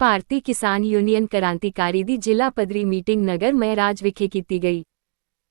ਭਾਰਤੀ ਕਿਸਾਨ ਯੂਨੀਅਨ ਕ੍ਰਾਂਤੀਕਾਰੀ ਦੀ ਜ਼ਿਲ੍ਹਾ ਪੱਧਰੀ ਮੀਟਿੰਗ ਨਗਰ ਮਹਿਰਾਜ ਵਿਖੇ ਕੀਤੀ ਗਈ।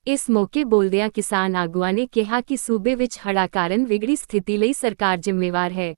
ਇਸ ਮੌਕੇ ਬੋਲਦਿਆਂ ਕਿਸਾਨ ਆਗੂਆਂ ਨੇ ਕਿਹਾ ਕਿ ਸੂਬੇ ਵਿੱਚ ਹੜ੍ਹਾਂ ਕਾਰਨ ਵਿਗੜੀ ਸਥਿਤੀ ਲਈ ਸਰਕਾਰ ਜ਼ਿੰਮੇਵਾਰ ਹੈ।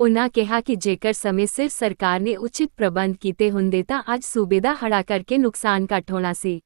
ਉਨ੍ਹਾਂ ਕਿਹਾ ਕਿ ਜੇਕਰ ਸਮੇਂ ਸਿਰ ਸਰਕਾਰ ਨੇ ਉਚਿਤ ਪ੍ਰਬੰਧ ਕੀਤੇ ਹੁੰਦੇ ਤਾਂ ਅੱਜ ਸੂਬੇ ਦਾ ਹੜਾ ਕਰਕੇ ਨੁਕਸਾਨ ਘੱਟ ਹੋਣਾ ਸੀ।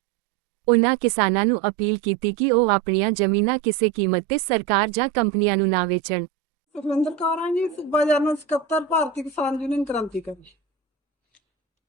ਉਨ੍ਹਾਂ ਕਿਸਾਨਾਂ ਨੂੰ ਅਪੀਲ ਕੀਤੀ ਕਿ ਉਹ ਆਪਣੀਆਂ ਜ਼ਮੀਨਾਂ ਕਿਸੇ ਕੀਮਤ ਤੇ ਸਰਕਾਰ ਜਾਂ ਕੰਪਨੀਆਂ ਨੂੰ ਨਾ ਵੇਚਣ। ਸੁਖਵਿੰਦਰ ਕੌਰ ਜੀ, ਸੂਬਾ ਜਨਰਲ ਸਕੱਤਰ, ਭਾਰਤੀ ਕਿਸਾਨ ਯੂਨੀਅਨ ਕ੍ਰਾਂਤੀਕਾਰੀ।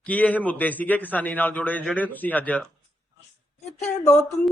ਕੀ ਇਹ ਮੁੱਦੇ ਸੀਗੇ ਕਿਸਾਨੀ ਨਾਲ ਜੁੜੇ, ਜਿਹੜੇ ਤੁਸੀਂ ਅੱਜ ਇੱਥੇ ਦੋ ਤਿੰਨ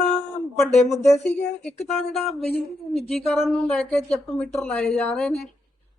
ਵੱਡੇ ਮੁੱਦੇ ਸੀਗੇ। ਇੱਕ ਤਾਂ ਜਿਹੜਾ ਬਿਜਲੀ ਨਿੱਜੀਕਰਨ ਨੂੰ ਲੈ ਕੇ ਚਿੱਪ ਮੀਟਰ ਲਾਏ ਜਾ ਰਹੇ ਨੇ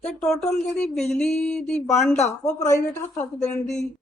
ਤੇ ਟੋਟਲ ਜਿਹੜੀ ਬਿਜਲੀ ਦੀ ਵੰਡ ਆ, ਉਹ ਪ੍ਰਾਈਵੇਟ ਹੱਥਾਂ 'ਚ ਦੇਣ ਦੀ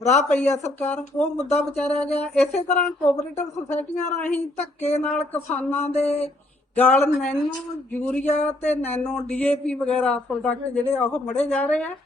ਰਾਹ ਪਈ ਆ ਸਰਕਾਰ। ਉਹ ਮੁੱਦਾ ਵਿਚਾਰਿਆ ਗਿਆ। ਇਸੇ ਤਰ੍ਹਾਂ ਕੋਆਪਰੇਟਿਵ ਸੁਸਾਇਟੀਆਂ ਰਾਹੀਂ ਧੱਕੇ ਨਾਲ ਕਿਸਾਨਾਂ ਦੇ ਗਾਲ ਨੈਨੋ ਯੂਰੀਆ ਤੇ ਨੈਨੋ ਡੀਏਪੀ ਵਗੈਰਾ ਪ੍ਰੋਡਕਟ ਜਿਹੜੇ ਉਹ ਮੜੇ ਜਾ ਰਹੇ ਆ।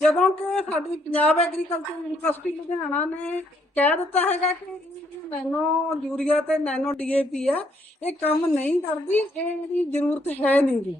ਜਦੋਂ ਕਿ ਸਾਡੀ ਪੰਜਾਬ ਐਗਰੀਕਲਚਰ ਯੂਨੀਵਰਸਿਟੀ ਲੁਧਿਆਣਾ ਨੇ ਕਹਿ ਦਿੱਤਾ ਹੈਗਾ ਕਿ ਇਹ ਨੈਨੋ ਯੂਰੀਆ ਤੇ ਨੈਨੋ ਡੀਏਪੀ ਆ, ਇਹ ਕੰਮ ਨਹੀਂ ਕਰਦੀ ਇਹਦੀ ਜ਼ਰੂਰਤ ਹੈ ਨਹੀਂਗੀ।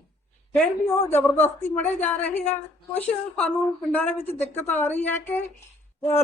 ਫਿਰ ਵੀ ਉਹ ਜ਼ਬਰਦਸਤੀ ਮੜੇ ਜਾ ਰਹੇ ਆ। ਕੁਝ ਸਾਨੂੰ ਪਿੰਡਾਂ ਦੇ ਵਿੱਚ ਦਿੱਕਤ ਆ ਰਹੀ ਹੈ ਕਿ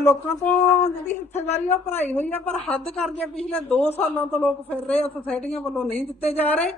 ਲੋਕਾਂ ਤੋਂ ਜਿਹੜੀ ਹਿੱਸੇਦਾਰੀ ਆ, ਉਹ ਭਰਾਈ ਹੋਈ ਆ, ਪਰ ਹੱਦ ਕਰਕੇ ਪਿਛਲੇ 2 ਸਾਲਾਂ ਤੋਂ ਲੋਕ ਫਿਰ ਰਹੇ ਆ ਸੁਸਾਇਟੀਆਂ ਵੱਲੋਂ ਨਹੀਂ ਦਿੱਤੇ ਜਾ ਰਹੇ।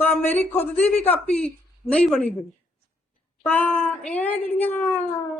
ਤਾਂ ਮੇਰੀ ਖੁਦ ਦੀ ਵੀ ਕਾਪੀ ਨਹੀਂ ਬਣੀ ਹੋਈ। ਤਾਂ ਇਹ ਜਿਹੜੀਆਂ,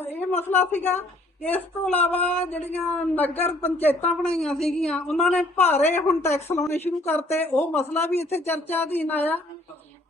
ਇਹ ਮਸਲਾ ਸੀਗਾ, ਇਸ ਤੋਂ ਇਲਾਵਾ ਜਿਹੜੀਆਂ ਨਗਰ ਪੰਚਾਇਤਾਂ ਬਣਾਈਆਂ ਸੀਗੀਆਂ, ਉਹਨਾਂ ਨੇ ਭਾਰੇ ਹੁਣ ਟੈਕਸ ਲਾਉਣੇ ਸ਼ੁਰੂ ਕਰਤੇ। ਉਹ ਮਸਲਾ ਵੀ ਇੱਥੇ ਚਰਚਾ ਅਧੀਨ ਆਇਆ।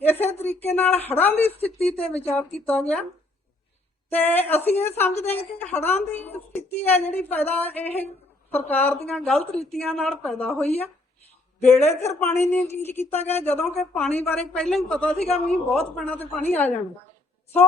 ਇਸੇ ਤਰੀਕੇ ਨਾਲ ਹੜ੍ਹਾਂ ਦੀ ਸਥਿਤੀ ਤੇ ਵਿਚਾਰ ਕੀਤਾ ਗਿਆ। ਤੇ ਅਸੀਂ ਇਹ ਸਮਝਦੇ ਹਾਂ ਕਿ ਹੜਾਂ ਦੀ ਸਥਿਤੀ ਹੈ ਜਿਹੜੀ ਪੈਦਾ, ਇਹ ਸਰਕਾਰ ਦੀਆਂ ਗਲਤ ਰੀਤੀਆਂ ਨਾਲ ਪੈਦਾ ਹੋਈ ਆ। ਵੇਲੇ ਸਿਰ ਪਾਣੀ ਨਹੀਂ ਰਿਲੀਜ਼ ਕੀਤਾ ਗਿਆ। ਜਦੋਂ ਕਿ ਪਾਣੀ ਬਾਰੇ ਪਹਿਲਾਂ ਹੀ ਪਤਾ ਸੀਗਾ, ਮੀਂਹ ਬਹੁਤ ਪੈਣਾ ਤੇ ਪਾਣੀ ਆ ਜਾਣਾ। ਸੋ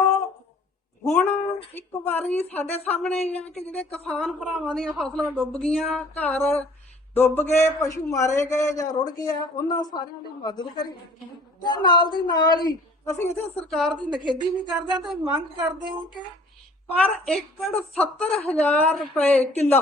ਹੁਣ ਇੱਕ ਵਾਰੀ ਸਾਡੇ ਸਾਹਮਣੇ ਇਹ ਹੈ ਕਿ ਜਿਹੜੇ ਕਿਸਾਨ ਭਰਾਵਾਂ ਦੀਆਂ ਫਸਲਾਂ ਡੁੱਬ ਗਈਆਂ, ਘਰ ਡੁੱਬ ਗਏ, ਪਸ਼ੂ ਮਾਰੇ ਗਏ ਜਾਂ ਰੁੜ ਗਏ ਆ, ਉਹਨਾਂ ਸਾਰਿਆਂ ਦੀ ਮਦਦ ਕਰੀ। ਤੇ ਨਾਲ ਦੀ ਨਾਲ ਹੀ ਅਸੀਂ ਇੱਥੇ ਸਰਕਾਰ ਦੀ ਨਖੇਦੀ ਵੀ ਕਰਦੇ ਹਾਂ ਤੇ ਮੰਗ ਕਰਦੇ ਹਾਂ ਕਿ ਪਰ ਏਕੜ 70000 ਰੁਪਏ ਕਿੱਲਾ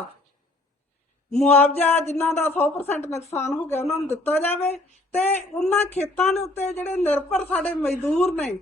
ਮੁਆਵਜ਼ਾ ਜਿਨ੍ਹਾਂ ਦਾ 100% ਨੁਕਸਾਨ ਹੋ ਗਿਆ ਉਹਨਾਂ ਨੂੰ ਦਿੱਤਾ ਜਾਵੇ ਤੇ ਉਹਨਾਂ ਖੇਤਾਂ ਦੇ ਉੱਤੇ ਜਿਹੜੇ ਨਿਰਭਰ ਸਾਡੇ ਮਜ਼ਦੂਰ ਨੇ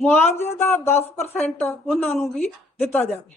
ਮੁਆਵਜ਼ੇ ਦਾ 10% ਉਹਨਾਂ ਨੂੰ ਵੀ ਦਿੱਤਾ ਜਾਵੇ।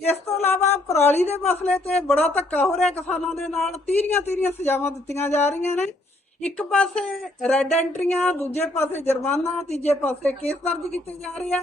ਇਸ ਤੋਂ ਇਲਾਵਾ ਪਰਾਲੀ ਦੇ ਮਸਲੇ ਤੇ ਬੜਾ ਧੱਕਾ ਹੋ ਰਿਹਾ ਕਿਸਾਨਾਂ ਦੇ ਨਾਲ ਤੀਰੀਆਂ ਤੀਰੀਆਂ ਸਜ਼ਾਵਾਂ ਦਿੱਤੀਆਂ ਜਾ ਰਹੀਆਂ ਨੇ। ਇੱਕ ਪਾਸੇ ਰੈੱਡ ਐਂਟਰੀਆਂ ਦੂਜੇ ਪਾਸੇ ਜੁਰਮਾਨਾ ਤੀਜੇ ਪਾਸੇ ਕੇਸ ਦਰਜ ਕੀਤੇ ਜਾ ਰਹੇ ਆ।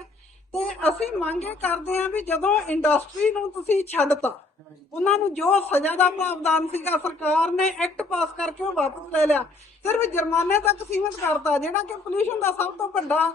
ਤੇ ਅਸੀਂ ਮੰਗ ਇਹ ਕਰਦੇ ਹਾਂ ਵੀ ਜਦੋਂ ਇੰਡਸਟਰੀ ਨੂੰ ਤੁਸੀਂ ਛੱਡਤਾ ਉਹਨਾਂ ਨੂੰ ਜੋ ਸਜ਼ਾ ਦਾ ਪ੍ਰਾਵਧਾਨ ਸੀਗਾ, ਸਰਕਾਰ ਨੇ ਐਕਟ ਪਾਸ ਕਰਕੇ ਉਹ ਵਾਪਸ ਲੈ ਲਿਆ। ਸਿਰਫ ਜੁਰਮਾਨੇ ਤੱਕ ਸੀਮਿਤ ਕਰਤਾ, ਜਿਹੜਾ ਕਿ ਪੋਲੂਸ਼ਨ ਦਾ ਸਭ ਤੋਂ ਵੱਡਾ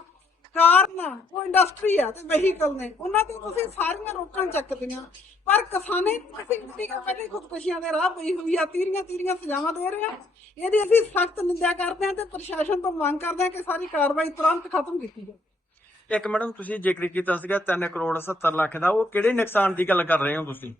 ਕਾਰਨ ਉਹ ਇੰਡਸਟਰੀ ਆ ਤੇ ਵਹੀਕਲ ਨੇ। ਉਹਨਾਂ ਤੇ ਤੁਸੀਂ ਸਾਰੀਆਂ ਰੋਕਾਂ ਚੱਕਦੀਆਂ ਪਰ ਕਿਸਾਨੇ ਅਸੀਂ ਜਿਹੜੀਆਂ ਪਹਿਲੇ ਖੁਦਕੁਸ਼ੀਆਂ ਦੇ ਰਾਹ ਪਈ ਹੋਈ ਆ ਤੀਰੀਆਂ ਤੀਰੀਆਂ ਸਜ਼ਾਵਾਂ ਦੇ ਰਹੇ ਆ। ਇਹਦੀ ਅਸੀਂ ਸਖਤ ਨਿੰਦਿਆ ਕਰਦੇ ਹਾਂ ਤੇ ਪ੍ਰਸ਼ਾਸਨ ਤੋਂ ਮੰਗ ਕਰਦੇ ਹਾਂ ਕਿ ਸਾਰੀ ਕਾਰਵਾਈ ਤੁਰੰਤ ਖਤਮ ਕੀਤੀ ਜਾਵੇ। ਇੱਕ ਮੈਡਮ ਤੁਸੀਂ ਜ਼ਿਕਰ ਕੀਤਾ ਸੀਗਾ 3 ਕਰੋੜ 70 ਲੱਖ ਦਾ। ਉਹ ਕਿਹੜੇ ਨੁਕਸਾਨ ਦੀ ਗੱਲ ਕਰ ਰਹੇ ਹੋ ਤੁਸੀਂ?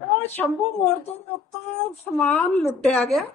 ਉਹ ਸ਼ੰਭੂ ਮੋਰਚੇ ਦੇ ਉੱਤੋਂ ਸਮਾਨ ਲੁੱਟਿਆ ਗਿਆ।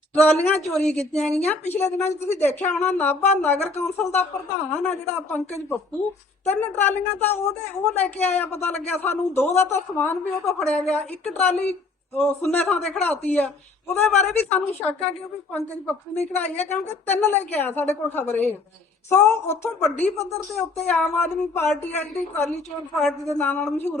ਟਰਾਲੀਆਂ ਚੋਰੀ ਕੀਤੀਆਂ ਗਈਆਂ। ਪਿਛਲੇ ਦਿਨਾਂ 'ਚ ਤੁਸੀਂ ਦੇਖਿਆ ਹੋਣਾ, ਨਾਭਾ ਨਗਰ ਕੌਂਸਲ ਦਾ ਪ੍ਰਧਾਨ ਆ ਜਿਹੜਾ ਪੰਕਜ ਪੱਪੂ ਤਿੰਨ ਟਰਾਲੀਆਂ ਤਾਂ ਉਹਦੇ, ਉਹ ਲੈ ਕੇ ਆਇਆ, ਪਤਾ ਲੱਗਿਆ ਸਾਨੂੰ। ਦੋ ਦਾ ਤਾਂ ਸਮਾਨ ਵੀ ਉਹ ਤੋਂ ਫੜਿਆ ਗਿਆ। ਇੱਕ ਟਰਾਲੀ ਉਹ ਸੁੰਨੇ ਥਾਂ ਤੇ ਖੜਾਤੀ ਆ। ਉਹਦੇ ਬਾਰੇ ਵੀ ਸਾਨੂੰ ਸ਼ੱਕ ਆ ਕਿ ਉਹ ਵੀ ਪੰਕਜ ਪੱਪੂ ਨੇ ਖੜਾਈ ਆ, ਕਿਉਂਕਿ ਤਿੰਨ ਲੈ ਕੇ ਆਇਆ ਸਾਡੇ ਕੋਲ ਖਬਰ ਇਹ ਆ। ਸੋ ਉੱਥੋਂ ਵੱਡੀ ਪੱਧਰ ਤੇ ਉੱਤੇ Aam Aadmi party anti trolley ਚੋਰ ਪਾਰਟੀ ਦੇ ਨਾਂ ਨਾਲ ਮਸ਼ਹੂਰ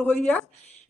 ਹੋਈ ਆ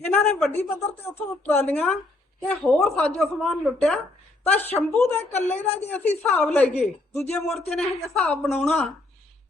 ਇਹਨਾਂ ਨੇ ਵੱਡੀ ਪੱਧਰ ਤੇ ਉੱਥੋਂ ਟਰਾਲੀਆਂ ਤੇ ਹੋਰ ਸਾਜੋ ਸਮਾਨ ਲੁੱਟਿਆ। ਤਾਂ ਸ਼ੰਭੂ ਦਾ ਇਕੱਲੇ ਦਾ ਜੇ ਅਸੀਂ ਹਿਸਾਬ ਲਈਏ, ਦੂਜੇ ਮੋਰਚੇ ਨੇ ਹਜੇ ਹਿਸਾਬ ਬਣਾਉਣਾ,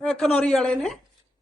ਅਹ, ਖਨੌਰੀ ਵਾਲੇ ਨੇ,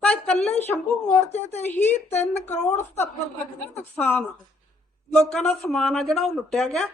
ਤਾਂ ਇਕੱਲੇ ਸ਼ੰਭੂ ਮੋਰਚੇ ਤੇ ਹੀ 3 ਕਰੋੜ 77 ਲੱਖ ਦਾ ਨੁਕਸਾਨ ਲੋਕਾਂ ਦਾ ਸਮਾਨ ਆ ਜਿਹੜਾ ਉਹ ਲੁੱਟਿਆ ਗਿਆ।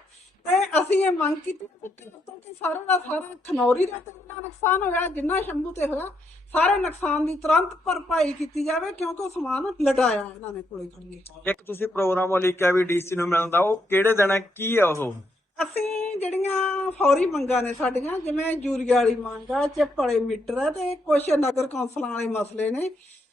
ਤੇ ਅਸੀਂ ਇਹ ਮੰਗ ਕੀਤੀ ਕਿ ਕਿ ਸਾਰਾ ਦਾ ਸਾਰਾ ਖਨੌਰੀ ਦਾ ਤੇ ਇੰਨਾ ਨੁਕਸਾਨ ਹੋਇਆ ਜਿੰਨਾ ਸ਼ੰਭੂ ਤੇ ਹੋਇਆ ਸਾਰੇ ਨੁਕਸਾਨ ਦੀ ਤੁਰੰਤ ਭਰਪਾਈ ਕੀਤੀ ਜਾਵੇ ਕਿਉਂਕਿ ਉਹ ਸਮਾਨ ਲਟਾਇਆ ਇਹਨਾਂ ਨੇ ਕੋਲੇ ਖੜੀਏ ਇੱਕ ਤੁਸੀਂ ਪ੍ਰੋਗਰਾਮ ਵਾਲੀ ਕਿਹਾ ਵੀ ਡੀਸੀ ਨੂੰ ਮਿਲਣ ਦਾ ਉਹ ਕਿਹੜੇ ਦਿਨ ਹੈ ਕੀ ਹੈ ਉਹ? ਅਸੀਂ ਜਿਹੜੀਆਂ ਫੌਰੀ ਮੰਗਾਂ ਨੇ ਸਾਡੀਆਂ ਜਿਵੇਂ ਯੂਰੀਆ ਵਾਲੀ ਮੰਗ ਆ ਚਿੱਪ ਵਾਲੇ ਮੀਟਰ ਆ ਤੇ ਕੁਝ ਨਗਰ ਕੌਂਸਲਾਂ ਵਾਲੇ ਮਸਲੇ ਨੇ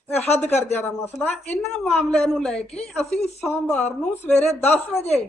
ਹੱਦ ਕਰਜ਼ਿਆਂ ਦਾ ਮਸਲਾ ਇਹਨਾਂ ਮਾਮਲਿਆਂ ਨੂੰ ਲੈ ਕੇ ਅਸੀਂ ਸੋਮਵਾਰ ਨੂੰ ਸਵੇਰੇ 10 ਵਜੇ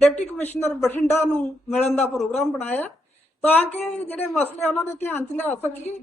ਡਿਪਟੀ ਕਮਿਸ਼ਨਰ ਬਠਿੰਡਾ ਨੂੰ ਮਿਲਣ ਦਾ ਪ੍ਰੋਗਰਾਮ ਬਣਾਇਆ ਤਾਂ ਕਿ ਜਿਹੜੇ ਮਸਲੇ ਉਹਨਾਂ ਦੇ ਧਿਆਨ 'ਚ ਲਿਆ ਸਕੀਏ।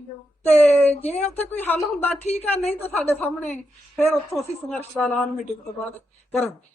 ਤੇ ਜੇ ਉੱਥੇ ਕੋਈ ਹੱਲ ਹੁੰਦਾ ਠੀਕ ਆ ਨਹੀਂ ਤਾਂ ਸਾਡੇ ਸਾਹਮਣੇ ਫਿਰ ਉੱਥੋਂ ਅਸੀਂ ਸੰਘਰਸ਼ ਦਾ ਐਲਾਨ ਮੀਟਿੰਗ ਤੋਂ ਬਾਅਦ ਕਰਾਂਗੇ।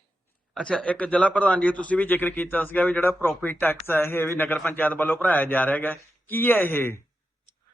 ਅੱਛਾ ਇੱਕ ਜ਼ਿਲ੍ਹਾ ਪ੍ਰਧਾਨ ਜੀ ਤੁਸੀਂ ਵੀ ਜ਼ਿਕਰ ਕੀਤਾ ਸੀਗਾ ਵੀ ਜਿਹੜਾ ਪ੍ਰੋਪਰਟੀ ਟੈਕਸ ਹੈ ਇਹ ਵੀ ਨਗਰ ਪੰਚਾਇਤ ਵੱਲੋਂ ਭਰਾਇਆ ਜਾ ਰਿਹਾ ਹੈਗਾ। ਕੀ ਹੈ ਇਹ?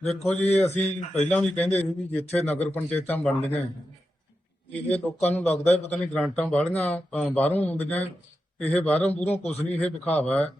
ਦੇਖੋ ਜੀ ਅਸੀਂ ਪਹਿਲਾਂ ਵੀ ਕਹਿੰਦੇ ਸੀ ਵੀ ਜਿੱਥੇ ਨਗਰ ਪੰਚਾਇਤਾਂ ਬਣਦੀਆਂ ਇਹ ਲੋਕਾਂ ਨੂੰ ਲੱਗਦਾ ਹੈ ਪਤਾ ਨਹੀਂ ਗ੍ਰਾਂਟਾਂ ਵਾਲੀਆਂ ਅਹ, ਬਾਹਰੋਂ ਆਉਂਦੀਆਂ। ਇਹ ਬਾਹਰੋਂ ਬੂਰੋਂ ਕੁਛ ਨਹੀਂ, ਇਹ ਵਿਖਾਵਾ ਹੈ।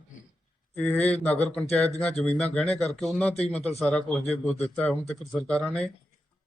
ਇਹ ਨਗਰ ਪੰਚਾਇਤ ਦੀਆਂ ਜ਼ਮੀਨਾਂ ਗਹਿਣੇ ਕਰਕੇ ਉਹਨਾਂ ਤੇ ਹੀ ਮਤਲਬ ਸਾਰਾ ਕੁਝ ਜੇ ਕੁਝ ਦਿੱਤਾ ਹੈ, ਹੁਣ ਤੱਕ ਸਰਕਾਰਾਂ ਨੇ।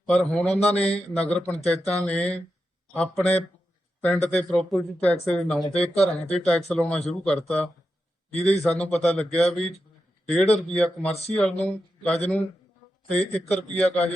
ਪਰ ਹੁਣ ਉਹਨਾਂ ਨੇ, ਨਗਰ ਪੰਚਾਇਤਾਂ ਨੇ ਆਪਣੇ ਪਿੰਡ ਤੇ ਪ੍ਰਾਪਰਟੀ ਟੈਕਸ ਦੇ ਨਾਂ ਤੇ, ਘਰਾਂ ਤੇ ਟੈਕਸ ਲਾਉਣਾ ਸ਼ੁਰੂ ਕਰਤਾ। ਜਿਹਦੇ ਹੀ ਸਾਨੂੰ ਪਤਾ ਲੱਗਿਆ ਵੀ 1.5 ਰੁਪਿਆ ਕਮਰਸ਼ੀਅਲ ਨੂੰ, ਗਜ ਨੂੰ ਤੇ 1 ਰੁਪਿਆ ਗਜ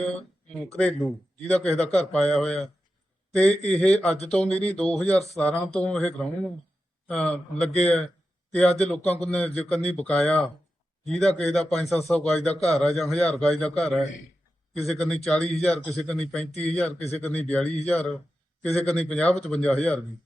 ਘਰੇਲੂ, ਜਿਹਦਾ ਕਿਸੇ ਦਾ ਘਰ ਪਾਇਆ ਹੋਇਆ। ਤੇ ਇਹ ਅੱਜ ਤੋਂ ਵੀ ਨਹੀਂ 2017 ਤੋਂ ਇਹ ਗਰਾਊਂਡ ਲੱਗੇ ਹੈ ਤੇ ਅੱਜ ਲੋਕਾਂ ਕੋਲ ਨੇ ਕੰਨੀ ਬਕਾਇਆ, ਜਿਹਦਾ ਕਿਸੇ ਦਾ 5-700 ਗਜ ਦਾ ਘਰ ਹੈ ਜਾਂ 1000 ਗਜ ਦਾ ਘਰ ਹੈ ਕਿਸੇ ਕੰਨੀ 40000 ਕਿਸੇ ਕੰਨੀ 35000 ਕਿਸੇ ਕੰਨੀ 42000 ਕਿਸੇ ਕੰਨੀ 50-55000 ਵੀ।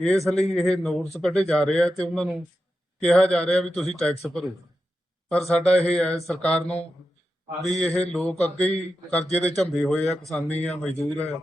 ਇਸ ਲਈ ਇਹ ਨੋਟਸ ਕੱਢੇ ਜਾ ਰਹੇ ਆ ਤੇ ਉਹਨਾਂ ਨੂੰ ਕਿਹਾ ਜਾ ਰਿਹਾ ਵੀ ਤੁਸੀਂ ਟੈਕਸ ਭਰੋ। ਪਰ ਸਾਡਾ ਇਹ ਹੈ ਸਰਕਾਰ ਨੂੰ ਵੀ ਇਹ ਲੋਕ ਅੱਗੇ ਹੀ ਕਰਜ਼ੇ ਦੇ ਝੰਬੇ ਹੋਏ ਆ, ਕਿਸਾਨੀ ਆ, ਮਜ਼ਦੂਰ ਆ।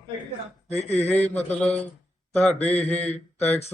ਤੇ ਇਹ ਮਤਲਬ ਤੁਹਾਡੇ ਇਹ ਟੈਕਸ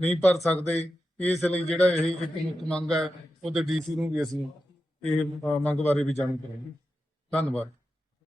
ਨਹੀਂ ਭਰ ਸਕਦੇ। ਇਸ ਲਈ ਜਿਹੜਾ ਇਹ ਇੱਕ ਮੁੱਖ ਮੰਗ ਹੈ ਉਹਦੇ ਡੀਸੀ ਨੂੰ ਵੀ ਅਸੀਂ ਇਹ ਮੰਗ ਬਾਰੇ ਵੀ ਜਾਣੂ ਕਰਾਂਗੇ। ਧੰਨਵਾਦ।